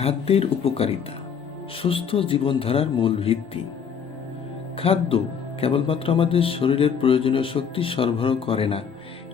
খাদ্যের উপকারিতা, সুস্থ জীবনধারার মূল ভিত্তি। খাদ্য কেবলমাত্র আমাদের শরীরের প্রয়োজনীয় শক্তি সরবরাহ করে না,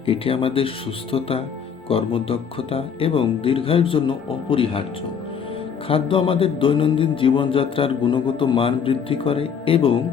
এটি আমাদের সুস্থতা, কর্মদক্ষতা এবং দীর্ঘায়ুর জন্য অপরিহার্য। খাদ্য আমাদের দৈনন্দিন জীবনযাত্রার গুণগত মান বৃদ্ধি করে এবং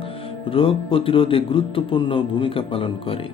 রোগ প্রতিরোধে গুরুত্বপূর্ণ ভূমিকা পালন করে।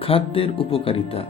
খাদ্যের উপকারিতা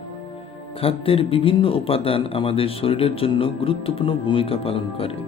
খাদ্যের বিভিন্ন উপাদান আমাদের শরীরের জন্য গুরুত্বপূর্ণ ভূমিকা পালন করে।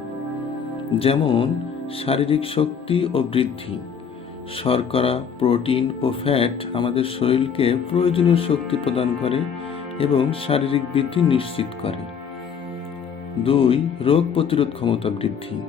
যেমন, শারীরিক শক্তি ও বৃদ্ধি। শর্করা, প্রোটিন ও ফ্যাট আমাদের শরীরকে প্রয়োজনীয় শক্তি প্রদান করে এবং শারীরিক বৃদ্ধি নিশ্চিত করে। দুই, রোগ প্রতিরোধ ক্ষমতা বৃদ্ধি।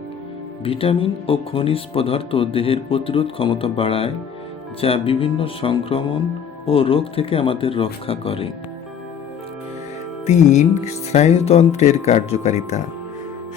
ভিটামিন ও খনিজ পদার্থ দেহের প্রতিরোধ ক্ষমতা বাড়ায়, যা বিভিন্ন সংক্রমণ ও রোগ থেকে আমাদের রক্ষা করে। তিন স্নায়ুতন্ত্রের কার্যকারিতা।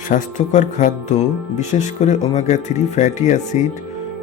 স্বাস্থ্যকর খাদ্য, বিশেষ করে ওমেগা থ্রি ফ্যাটি অ্যাসিড,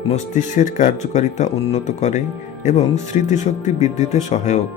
মস্তিষ্কের কার্যকারিতা উন্নত করে এবং স্মৃতিশক্তি বৃদ্ধিতে সহায়ক।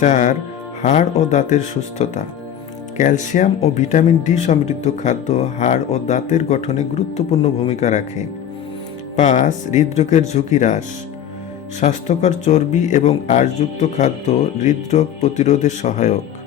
চার, হাড় ও দাঁতের সুস্থতা। ক্যালসিয়াম ও ভিটামিন ডি সমৃদ্ধ খাদ্য হাড় ও দাঁতের গঠনে গুরুত্বপূর্ণ ভূমিকা রাখে। পাঁচ, হৃদরোগের ঝুঁকি হ্রাস। স্বাস্থ্যকর চর্বি এবং আঁশযুক্ত খাদ্য হৃদরোগ প্রতিরোধে সহায়ক।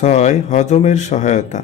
ছয়, হজমের সহায়তা।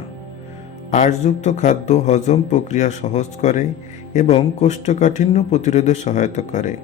আঁশযুক্ত খাদ্য হজম প্রক্রিয়া সহজ করে এবং কোষ্ঠকাঠিন্য প্রতিরোধে সহায়তা করে।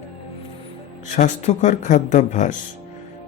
স্বাস্থ্যকর খাদ্যাভ্যাস।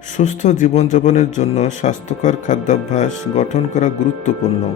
সুস্থ জীবনযাপনের জন্য স্বাস্থ্যকর খাদ্যাভ্যাস গঠন করা গুরুত্বপূর্ণ।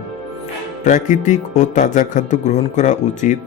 প্রাকৃতিক ও তাজা খাদ্য গ্রহণ করা উচিত।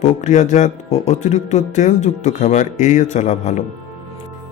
প্রক্রিয়াজাত ও অতিরিক্ত তেলযুক্ত খাবার এড়িয়ে চলা ভালো।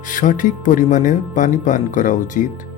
সঠিক পরিমাণে পানি পান করা উচিত।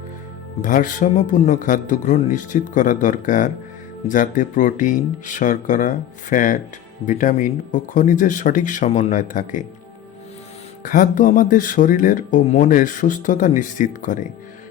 ভারসাম্যপূর্ণ খাদ্য গ্রহণ নিশ্চিত করা দরকার, যাতে প্রোটিন, শর্করা, ফ্যাট, ভিটামিন ও খনিজের সঠিক সমন্বয় থাকে। খাদ্য আমাদের শরীরের ও মনের সুস্থতা নিশ্চিত করে।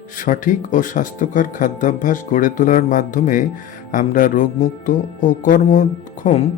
সঠিক ও স্বাস্থ্যকর খাদ্যাভ্যাস গড়ে তোলার মাধ্যমে আমরা রোগমুক্ত ও কর্মক্ষম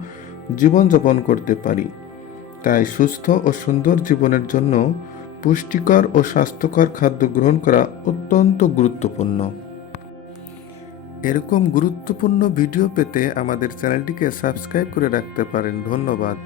জীবনযাপন করতে পারি। তাই সুস্থ ও সুন্দর জীবনের জন্য পুষ্টিকর ও স্বাস্থ্যকর খাদ্য গ্রহণ করা অত্যন্ত গুরুত্বপূর্ণ। এরকম গুরুত্বপূর্ণ ভিডিও পেতে আমাদের চ্যানেলটিকে সাবস্ক্রাইব করে রাখতে পারেন। ধন্যবাদ।